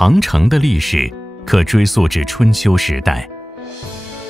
长城的历史可追溯至春秋时代。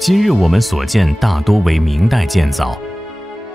今日我们所见大多为明代建造，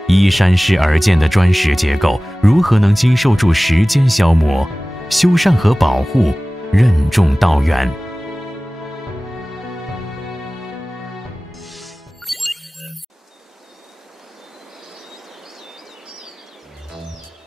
依山势而建的砖石结构，如何能经受住时间消磨？修缮和保护任重道远。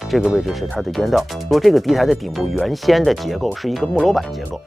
这个位置是它的烟道。说这个敌台的顶部原先的结构是一个木楼板结构，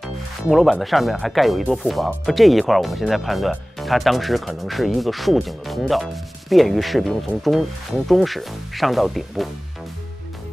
木楼板的上面还盖有一座铺房。那这一块我们现在判断，它当时可能是一个竖井的通道，便于士兵从中从中室上到顶部。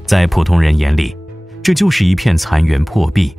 在普通人眼里，这就是一片残垣破壁；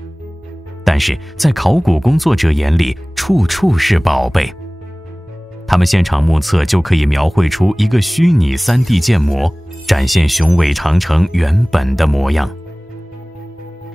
但是在考古工作者眼里，处处是宝贝。他们现场目测就可以描绘出一个虚拟 3D 建模。展现雄伟长城原本的模样，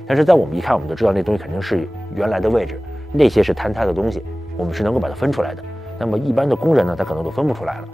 但是在我们一看，我们就知道那东西肯定是原来的位置，那些是坍塌的东西，我们是能够把它分出来的。那么一般的工人呢，他可能都分不出来了，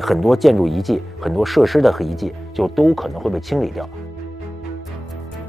很多建筑遗迹、很多设施的遗迹就都可能会被清理掉。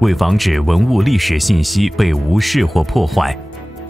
为防止文物历史信息被无视或破坏，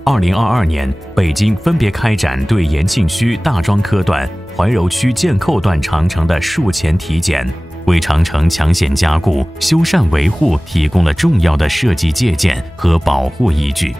二零二二年，北京分别开展对延庆区大庄科段、怀柔区箭扣段长城的术前体检。为长城抢险加固、修缮维护提供了重要的设计借鉴和保护依据。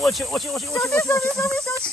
我去，我去，我去，我去，我去，我去！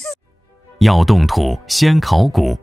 要动土，先考古，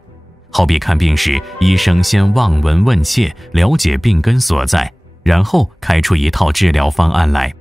好比看病时，医生先望闻问切，了解病根所在，然后开出一套治疗方案来。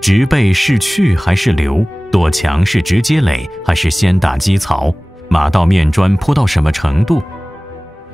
植被是去还是留？垛墙是直接垒还是先打基槽？马道面砖铺到什么程度？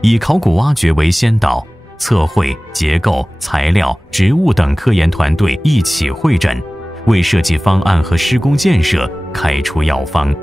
以考古挖掘为先导，测绘、结构、材料、植物等科研团队一起会诊，为设计方案和施工建设开出药方。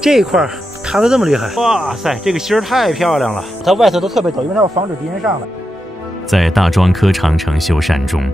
这一块塌的这么厉害！哇塞，这个芯儿太漂亮了！它外侧都特别陡，因为它要防止敌人上来。在大庄科长城修缮中，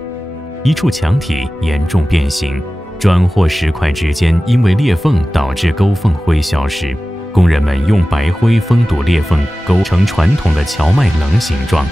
一处墙体严重变形。砖或石块之间因为裂缝导致沟缝灰消失，工人们用白灰封堵裂缝，勾成传统的荞麦棱形状。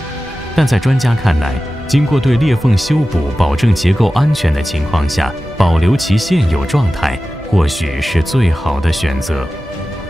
但在专家看来，经过对裂缝修补、保证结构安全的情况下，保留其现有状态，或许是最好的选择。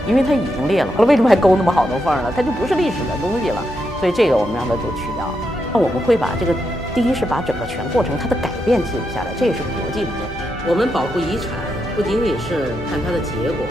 因为它已经裂了，了为什么还勾那么好多缝呢？它就不是历史的东西了。所以这个我们让它就去掉。那我们会把这个，第一是把整个全过程它的改变记录下来，这也是国际理念。我们保护遗产不仅仅是看它的结果，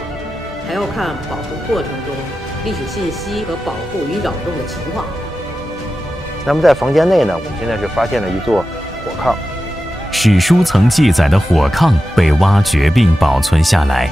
还要看保护过程中历史信息和保护与扰动的情况。那么在房间内呢，我们现在是发现了一座火炕。史书曾记载的火炕被挖掘并保存下来，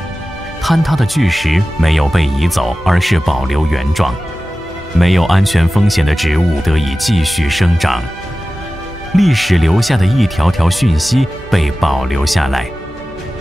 坍塌的巨石没有被移走，而是保留原状。没有安全风险的植物得以继续生长。历史留下的一条条讯息被保留下来，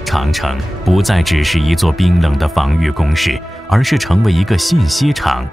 长城不再只是一座冰冷的防御工事，而是成为一个信息场。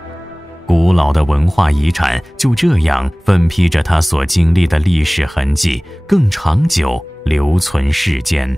古老的文化遗产就这样分批着它所经历的历史痕迹，更长久留存世间。